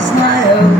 знаю,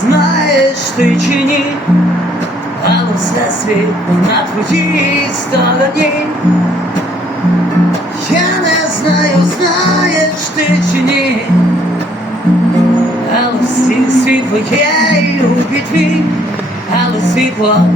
знаєш ти чи ні, але все світ на твоїй стороні. Я не знаю, знаєш ти чи ні, але всі світло є у пітьмі, але світло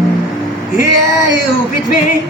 є у пітьмі.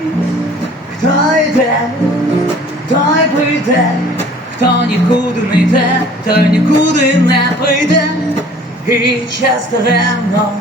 Хто йде, той прийде, хто нікуди не йде, той нікуди не прийде. І часто даремно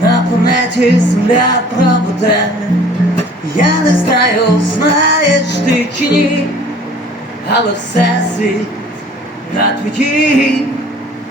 на планеті земля пробуде. Я не знаю, знаєш ти чи ні, але все світ на твоїй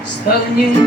стороні.